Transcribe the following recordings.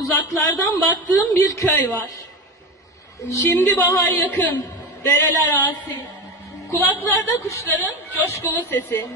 uzaklardan baktığım bir köy var. Şimdi bahar yakın, dereler asi. Kulaklarda kuşların coşkulu sesi.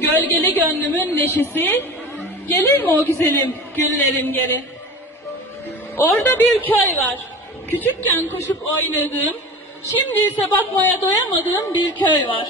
Gölgeli gönlümün neşesi. Gelir mi o güzelim güllerim geri? Orada bir köy var. Küçükken koşup oynadığım, şimdi ise bakmaya doyamadığım bir köy var.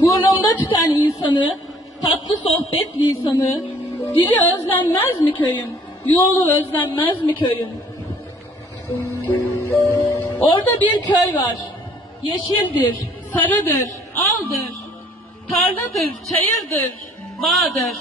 Burnumda tüten insanı, tatlı sohbet lisanı, dili özlenmez mi köyüm, yolu özlenmez mi köyüm? Orada bir köy var, yeşildir, sarıdır, aldır, tarladır, çayırdır, bağdır,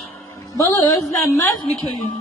balı özlenmez mi köyüm?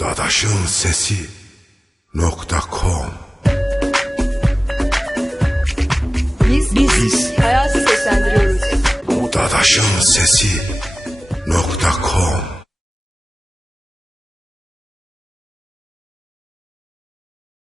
Dadaşın sesi nokta com Biz, biz, hayatı seslendiriyoruz. Dadaşın sesi nokta com